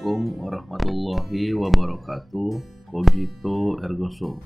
Assalamualaikum warahmatullahi wabarakatuh. Kogito ergo sum.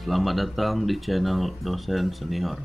Selamat datang di channel dosen senior.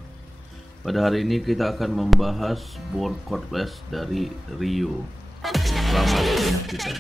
Pada hari ini kita akan membahas board cordless dari Rio. Selamat menyaksikan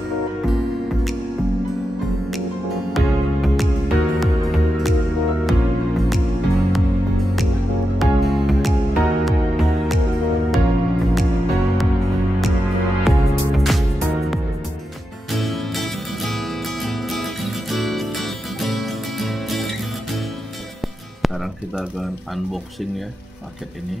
kita akan unboxing ya paket ini.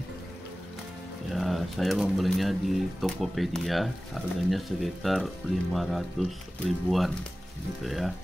Ya saya membelinya di Tokopedia harganya sekitar 500 ribuan gitu ya.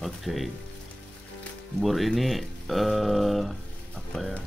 Oke. Bor ini eh, apa ya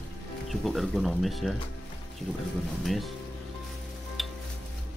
cukup ergonomis ya cukup ergonomis.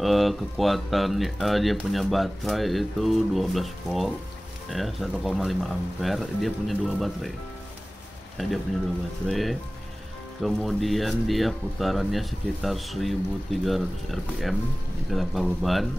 Eh, kekuatan eh, dia punya baterai itu 12 volt ya 1,5 ampere dia punya dua baterai ya, dia punya dua baterai. Kemudian dia putarannya sekitar 1300 rpm jika tanpa beban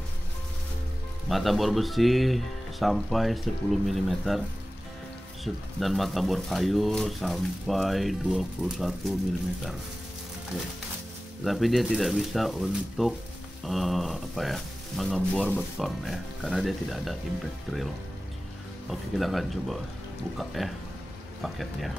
mata bor besi sampai 10 mm dan mata bor kayu sampai 21 mm Oke. tapi dia tidak bisa untuk eh, apa ya mengebor beton ya karena dia tidak ada impact drill. Oke kita akan coba buka ya paketnya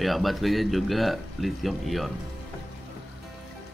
ya baterainya juga lithium ion.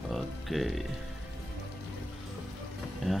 Oke. Ya.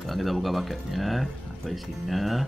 Sekarang kita buka paketnya. Apa isinya?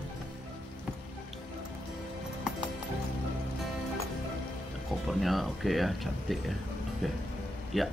Kopernya oke ya cantik ya. Oke. Ya.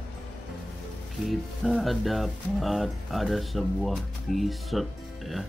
Kita dapat ada sebuah t-shirt ya.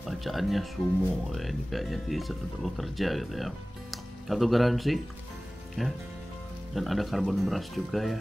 Bacaannya sumo ya ini kayaknya t-shirt untuk bekerja gitu ya kartu garansi ya. Dan ada carbon brush juga ya.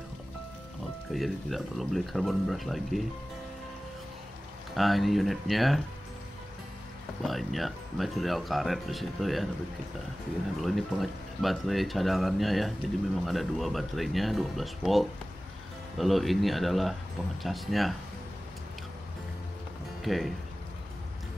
Oke jadi tidak perlu beli carbon brush lagi. Nah ini unitnya. Banyak material karet di situ ya tapi kita bikin dulu. Ini baterai cadangannya ya. Jadi memang ada dua baterainya 12 volt. Lalu ini adalah pengecasnya. Oke.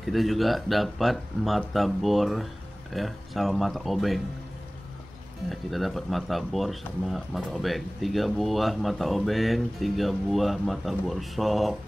Kita juga dapat mata bor ya sama mata obeng ya, kita dapat mata bor sama mata obeng. Tiga buah mata obeng tiga buah mata bor shock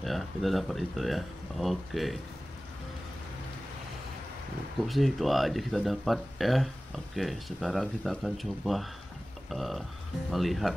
ya kita dapat itu ya. Oke. Cukup sih itu aja kita dapat ya. Oke sekarang kita akan coba uh, melihat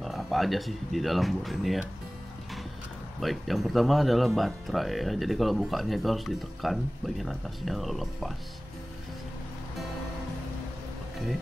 uh, apa aja sih di dalam bor ini ya. Baik yang pertama adalah baterai ya. Jadi kalau bukanya itu harus ditekan bagian atasnya lalu lepas oke.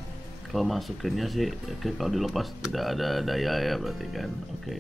Kalau masukinnya sih oke kalau dilepas tidak ada daya ya berarti kan. Oke.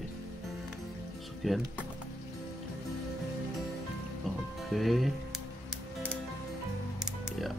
Masukin. Oke. Ya.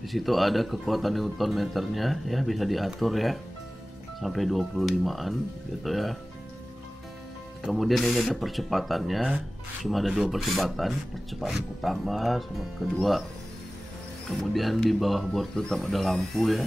Di situ ada kekuatan newton meternya ya bisa diatur ya. Sampai 25an gitu ya. Kemudian ini ada percepatannya. Cuma ada dua percepatan percepatan pertama sama kedua kemudian di bawah board tetap ada lampu ya.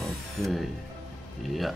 Oke iya.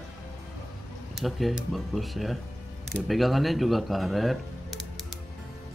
Oke okay, bagus ya. Oke pegangannya juga karet.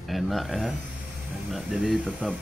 Enak ya enak. Jadi tetap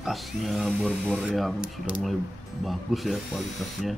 tasnya bor-bor yang sudah mulai bagus ya kualitasnya.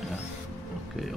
Ya oke okay.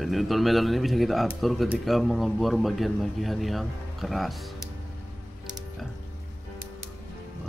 Dan Newton meter ini bisa kita atur ketika mengebor bagian-bagian yang keras.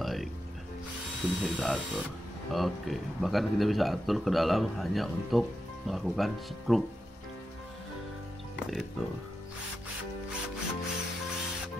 Baik, itu bisa kita atur. Oke, bahkan kita bisa atur ke dalam hanya untuk melakukan skrup. Seperti itu.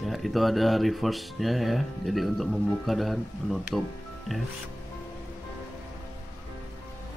Ya, itu ada reverse-nya ya. Jadi untuk membuka dan menutup ya.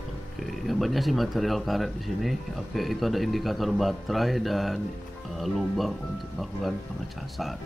Oke, ya banyak sih material karet di sini. Oke, itu ada indikator baterai dan uh, lubang untuk melakukan pengecasan.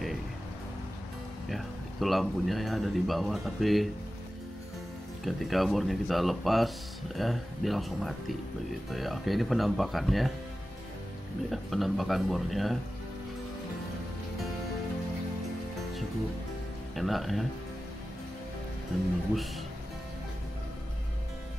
Oke, ya itu lampunya ya ada di bawah tapi ketika bornya kita lepas ya dia langsung mati begitu ya. Oke ini penampakannya. Ya penampakan bornya. Cukup enak ya. Dan bagus.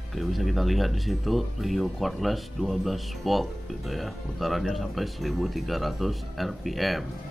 Oke bisa kita lihat di situ Rio cordless 12 volt gitu ya. Putarannya sampai 1300 rpm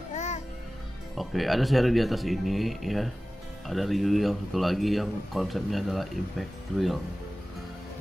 Oke ada seri di atas ini ya. Ada Rio yang satu lagi yang konsepnya adalah impact drill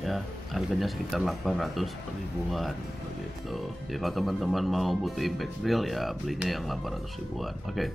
ya. Harganya sekitar 800 ribuan begitu. Jadi kalau teman-teman mau butuh impact drill ya belinya yang 800 ribuan. Oke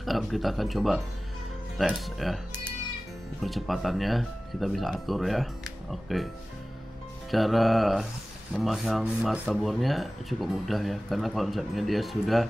sekarang kita akan coba tes ya percepatannya. Kita bisa atur ya. Oke. Cara memasang mata bornya cukup mudah ya. Karena konsepnya dia sudah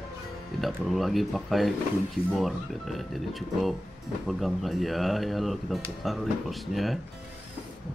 tidak perlu lagi pakai kunci bor gitu ya. Jadi cukup berpegang saja ya lalu kita putar reverse-nya.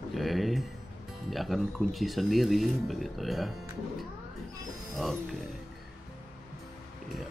Oke. Dia akan kunci sendiri begitu ya. Oke. Ya.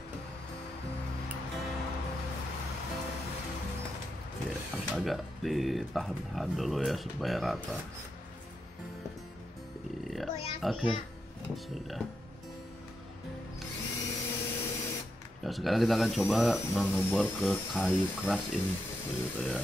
ya harus agak ditahan-tahan dulu ya supaya rata iya oke okay. sudah ya sekarang kita akan coba mengebor ke kayu keras ini. Begitu ya.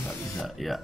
Nggak bisa. Ya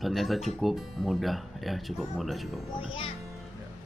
ternyata cukup mudah ya cukup mudah cukup mudah.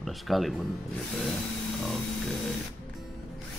Mudah sekali pun begitu ya. Oke.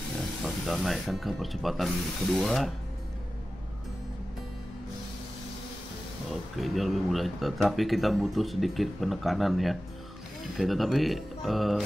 Ya setelah kita naikkan ke percepatan kedua. Oke, dia lebih mudah. Tapi kita butuh sedikit penekanan ya. Oke, tetapi uh,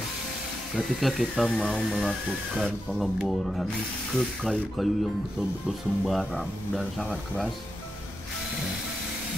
ketika kita mau melakukan pengeboran ke kayu-kayu yang betul-betul sembarang dan sangat keras,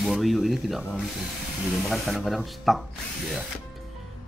ya, ini tidak mampu. Jadi bahkan kadang-kadang stuck ya.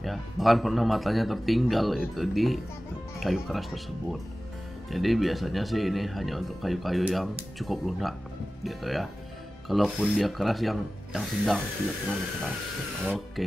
Ya, bahkan pernah matanya tertinggal itu di kayu keras tersebut. Jadi biasanya sih ini hanya untuk kayu-kayu yang cukup lunak gitu ya kalaupun dia keras yang yang sedang tidak terlalu keras oke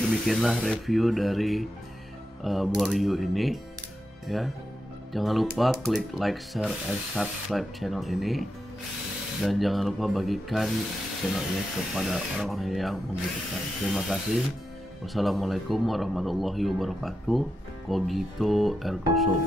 demikianlah review dari uh, Borio ini ya. Jangan lupa klik like share and subscribe channel ini. Dan jangan lupa bagikan channel ini kepada orang-orang yang membutuhkan. Terima kasih. Wassalamualaikum warahmatullahi wabarakatuh. Kogito ergo sum.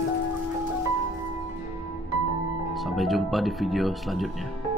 Sampai jumpa di video selanjutnya